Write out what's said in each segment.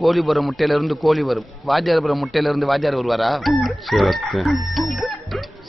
கோழிபுர முட்டையில இருந்து கோழி வரும். வாத்தியார்புரம் முட்டையில இருந்து வாத்தியார் வருவாரா?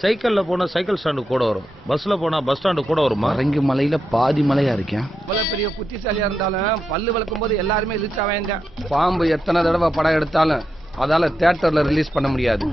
சைக்கிள்ல போனா சைக்கிள் ஸ்டாண்டு கூட வரும். பஸ்ல போனா பஸ் ஸ்டாண்டு கூட வருமா? மறங்கி மலையில பாதி மலையா இருக்கேன். இவ்வளவு பெரிய புத்திசாலியா இருந்தாலும் பல்லு விளக்கும் போது எல்லாருமே இழுச்சா வேண்டாம் பாம்பு எத்தனை தடவை படம் எடுத்தாலும் அதால தியேட்டர்ல ரிலீஸ் பண்ண முடியாது.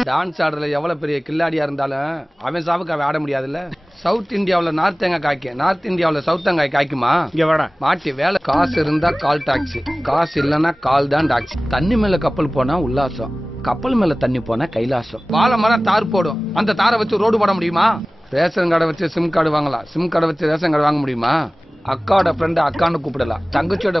டான்ஸ் ஆடுறதுல எவ்வளவு பெரிய கில்லாடியா இருந்தாலும் அவன் சாவுக்கு அவன் ஆட முடியாதுல்ல. சவுத் இந்தியாவுல நார்த் தேங்காய் காய்க்கும். நார்த் இந்தியாவுல சவுத் தேங்காய் காய்க்குமா? இங்க வாடா. மாட்டி வேலை காசு இருந்தா கால் டாக்ஸி காசு இல்லைன்னா கால் தான் டாக்ஸி தண்ணி மேல கப்பல் போனா உல்லாசம். கப்பல் மேல தண்ணி போனா கைலாசம். வாழை மரம் தார் போடும். அந்த தாரை வச்சு ரோடு போட முடியுமா? ரேஷன் கடை வச்சு சிம் கார்டு வாங்கலாம். சிம் கார்டை வச்சு ரேஷன் கார்டு வாங்க முடியுமா? அக்காவோட ஃப்ரெண்ட் அக்கான்னு கூப்பிடலாம். தங்கச்சியோட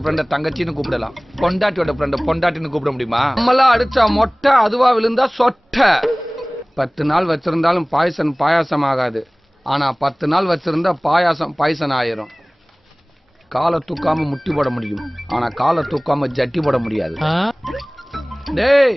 ஃப்ரெண்ட தங்கச்சின்னு கூப்பிடலாம். பொண்டாட்டியோட ஃப்ரெண்ட பொண்டாட்டின்னு கூப்பிட முடியுமா? நம்மளாம் அடிச்சா மொட்டை அதுவா விழுந்தா சொட்டை. பத்து நாள் வச்சிருந்தாலும் பாயசம் பாயாசம் ஆகாது ஆனா பத்து நாள் வச்சிருந்தா பாயாசம் பாயசம் ஆயிரும் காலை தூக்காம முட்டி போட முடியும். ஆனா காலை தூக்காம ஜட்டி போட முடியாது. டேய்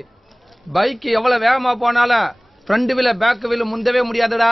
பைக் எவ்வளவு வேகமா போனாலும் ஃப்ரண்ட் வீல பேக் வீல முந்தவே முடியாதுடா.